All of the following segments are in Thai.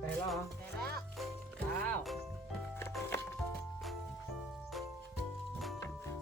แต่แล้วเหรอแต่แล้วเก้า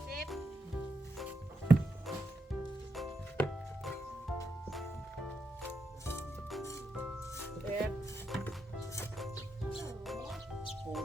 สิบสิบเอ็ดศูน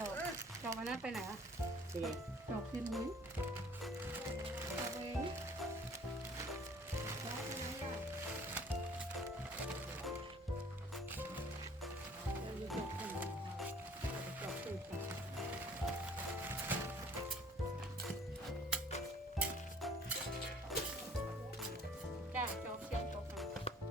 จอกจอกอันนั้นไปไหนอะำคือเลยจอกกิน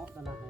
อบที่โ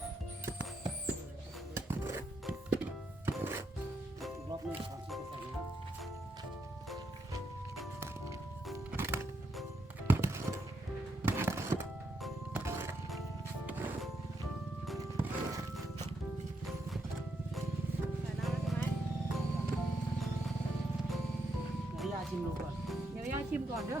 ชิมก่อนเด้อ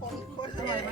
คนคนอร่อยไหม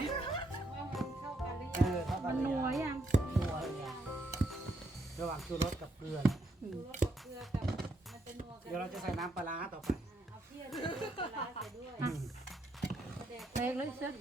เออเท่ากัมันนเลยนัวอะยัง นัวเลยอะระหว่างชูรสกับเกลือนะอืมเดี๋ยวเราจะใส่น้ำปลาร้าต่อไปอะเล็กเลยเส้น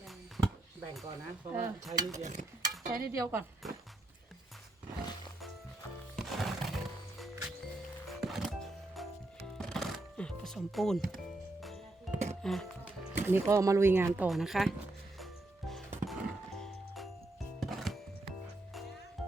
แบ่งก่อนนะ เพราะว่าใช้นิดเดียวใช้นิดเดียวก่อน อะผสมปูน อะ อันนี้ก็มาลุยงานต่อนะคะ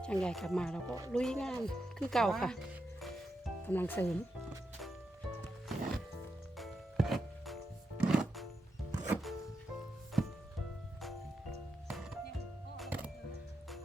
ช่างใหญ่กลับมาแล้วก็ลุยงานคือเก่าค่ะกำลังเสริม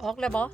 ออกแล้วบอ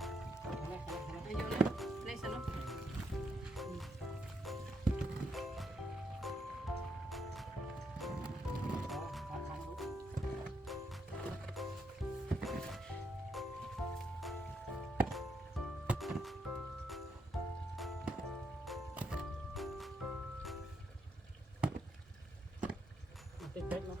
เล็กเนาะ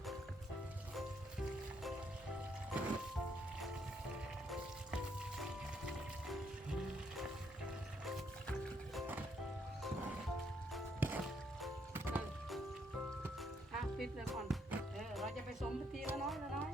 อะปิดเลยก่อน เออ เราจะไปสมทีละน้อยละน้อย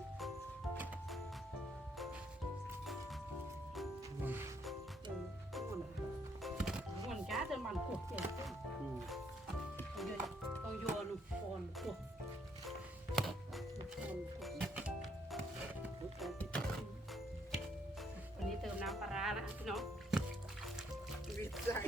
เออม่วนม่วนจ้าจนมันปวดเจ็บ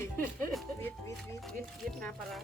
วิทย์วิทย์วิทย์วิทย์วิทวิทน้ำปลาร้า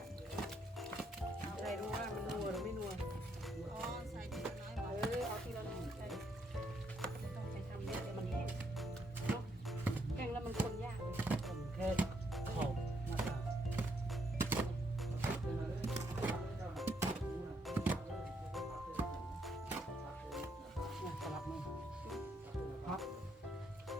อะไรรู้ว่ามันนัวหรือไม่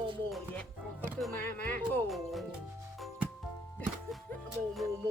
อะไรอะไรโมโมเนี่ยก็คือมามาโอ้โหโมโมโม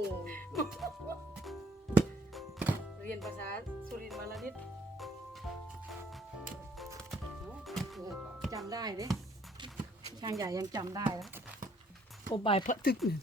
เรียนภาษาสุรินทร์มาละนิดเนาะจำได้เนี่ยช่างใหญ่ยังจำได้แล้วโอบายพระตึกหนึ่ง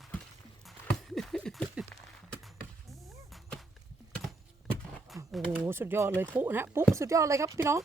โอ้โห สุดยอดเลยปุ๊นะปุ๊สุดยอดเลยครับพี่น้อง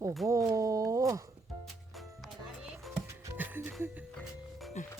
โอ้โหใส่น้ำอีก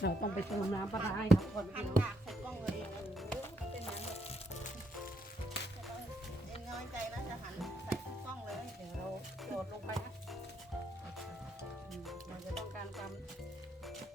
เราต้องไปเติมน้ำปลาให้ครับก่อนหันปากใส่กล้องเลยโอ้โหเป็นยังไงเอ็งน้อยใจนะจะหันใส่ทุกกล้องเลยเดี๋ยวเราโดดลงไปนะอืมเราจะต้องการความ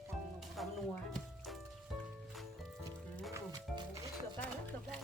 ความความนัวอ้าวเกือบได้แล้วเกือบได้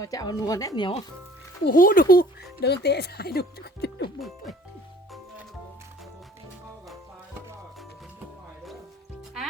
เราจะเอานัวและเหนียวโอ้โหดู เดินเตะสายดูดูดูมือไปอะ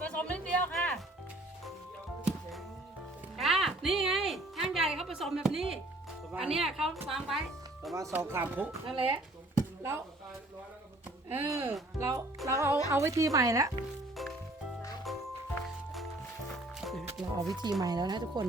ผสมนิดเดียวค่ะ ค่ะ นี่ไงช่างใหญ่เขาผสมแบบนี้ประมาอัณนเนี้ยเขาวางไปประมาณสองขามพุนั่นแหละเราเออ เรา เราเอา เอาวิธีใหม่แล้ว เราเอาวิธีใหม่แล้วนะทุกคน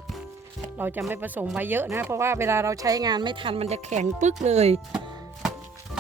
เราจะไม่ผสมไว้เยอะนะ เพราะว่าเวลาเราใช้งานไม่ทันมันจะแข็งปึ๊กเลย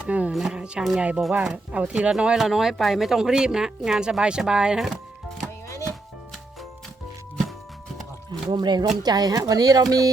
เออนะคะช่างใหญ่บอกว่าเอาทีละน้อยละน้อยไปไม่ต้องรีบนะ งานสบายๆนะเอาอีกไหมนี่ร่วมแรงร่วมใจฮะวันนี้เรามี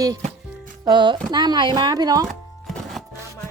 เอ่อหน้าใหม่มาพี่น้องน้ำไหม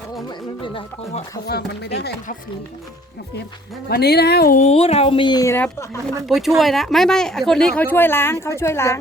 โอ้ไม่ไม่เป็นไรเพราะว่าเพราะว่ามันไม่ได้ครับฟิล์มครับฟิล์มวันนี้นะฮะโอ้โหเรามีนะครับผู้ช่วยนะ ไม่ไม่คนนี้เขาช่วยล้างเขาช่วยล้าง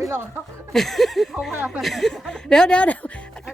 ไม่หรอกครับเพราะว่ามันเดี๋ยวเดี๋ยวเดี๋ยว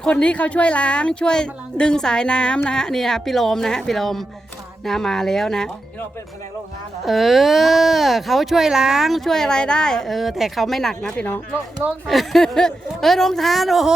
คนนี้เขาช่วยล้างช่วยดึงสายน้ำนะฮะนี่นะพี่โลมนะฮะพี่โลมนะมาแล้วนะอ๋อที่เราเป็นแผนกโรงงานเหรอเออเขาช่วยล้างช่วยอะไรได้ เออ แต่เขาไม่หนักนะพี่น้องโรงงานเออโรงทานโอ้โห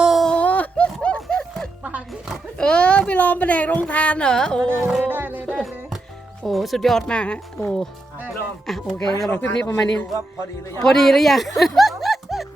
ปากนี่เออพี่โลมเป็นเด็กโรงทานเหรอโอ้ได้เลยได้เลย โอ้สุดยอดมากฮะโอ้อะพี่ลองอะโอเคสำหรับคลิปนี้ประมาณนี้ ดูว่าพอดีหรือยังพอดีหรือยัง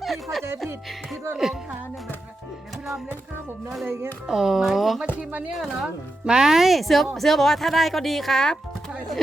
พี่เข้าใจผิดคิดว่าร้องทานเนี่ยแบบว่าเดี๋ยวพี่รอมเลี้ยงข้าวผมนะอะไรเงี้ยอ๋อ หมายถึงมาชิมมาเนี่ยเหรอไม่เสือเสือบอกว่าถ้าได้ก็ดีครับ ใช่สิ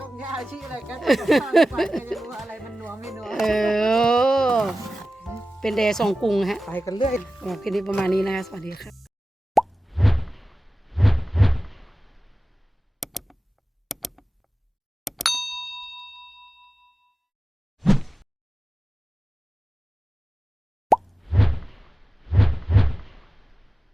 ต้องยาชีอะไรกันข้าวไปใครจะรู้ว่าอะไรมันนัวไม่นัวเออ เป็นเดย์ส่งกรุงฮะ ไปกันเรื่อย สำหรับคลิปนี้ประมาณนี้นะคะสวัสดีค่ะ